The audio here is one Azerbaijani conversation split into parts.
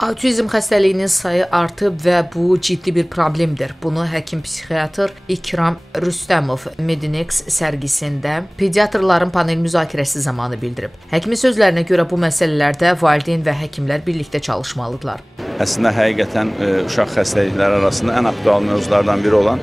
Autizm xəstəliyinin sayı artıb və bu ciddi bir problemdir. Bunu həkim-psixiatr İkram Rüstəmov Medinex sərgisində pediatrların panel müzakirəsi zamanı bildirib. Həkimin sözlərinə görə bu məsələlərdə valideyn və həkimlər birlikdə çalışmalıdırlar. Əslində həqiqətən ə, uşaq xəstəlikləri arasında ən aktual mövzulardan biri olan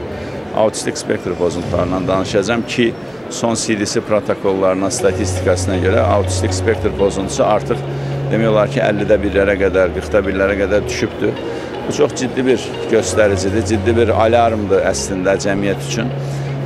autistik spektr pozuntularından danışacağam ki, son CDC protokollarına, statistikasına görə autistik spektr pozuntusu artıq demək olar ki, 50-də birlərə qədər, 40-da birlərə qədər düşübdür. Bu çox ciddi bir göstəricidir, ciddi bir alarmdır əslində cəmiyyət üçün.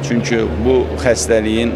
Çünki bu xəstəliyin,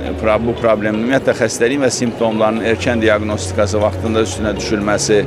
bu problemin, ümumiyyətlə xəstəliyin və simptomlarının erkən diaqnostikası vaxtında üstünə düşülməsi,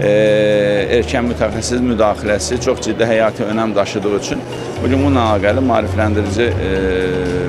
e, erkən mütəxəssis müdaxiləsi çox ciddi həyati önəm daşıdığı üçün bugün bununla əlaqəli maarifləndirici e,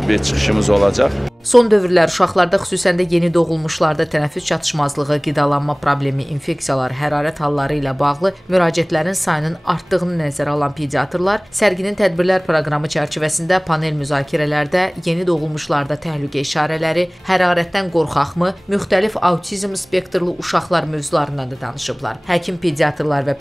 bir çıxışımız olacaq. Son dövrlər uşaqlarda, xüsusən də yeni doğulmuşlarda tənəffüs çatışmazlığı, qidalanma problemi, infeksiyalar, hərarət halları ilə bağlı müraciətlərin sayının artdığını nəzərə alan pediatrlar sərginin tədbirlər proqramı çərçivəsində panel müzakirələrdə yeni doğulmuşlarda təhlükə işarələri, hərarətdən qorxaqmı, müxtəlif autizm spektrli uşaqlar mövzularından da danışıblar. Həkim pediatrlar və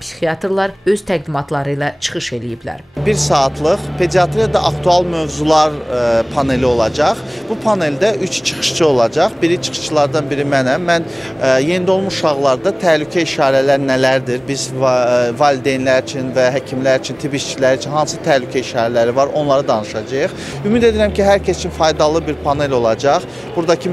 psixiatrlar öz təqdimatları ilə çıxış eləyiblər. 1 saatlıq pediatriyada aktual mövzular e, paneli olacaq. Bu panel paneldə 3 çıxışçı olacaq. Biri çıxışçılardan biri mənəm. Mən e, yeni doğmuş uşaqlarda təhlükə işarələri nələrdir? Biz e, valideynlər üçün və həkimlər üçün, tibb işçiləri üçün hansı təhlükə işarələri var? Onları danışacağıq. Ümid edirəm ki, hər kəs üçün faydalı bir panel olacaq. Buradakı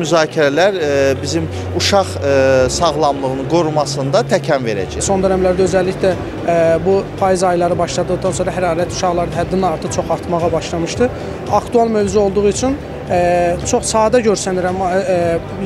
müzakirələr e, bizim uşaq sağlamlığını qorumasında təkən verəcək. Son dövrlərdə özəlliklə bu payız ayları başladıqdan sonra hərarət uşaqların həddindən artıq çox artmağa başlamışdı. Aktual mövzu olduğu üçün çox sadə görsənir, amma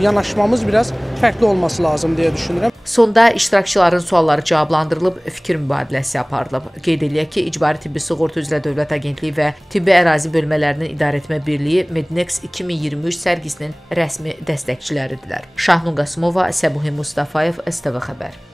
yanaşmamız biraz fərqli olması lazım deyə düşünürəm. Sonda iştirakçıların sualları cavablandırılıb, fikir mübadiləsi aparılıb. Qeyd eləyək ki, İcbari Tibbi Sığorta üzrə Dövlət Agentliyi və Tibbi Ərazi Bölmələrinin İdarəetmə Birliyi Mednex 2023 sərgisinin rəsmi dəstəkçiləridirlər. Şahnun Qasımova, Səbuhi Mustafayev, STV xəbər.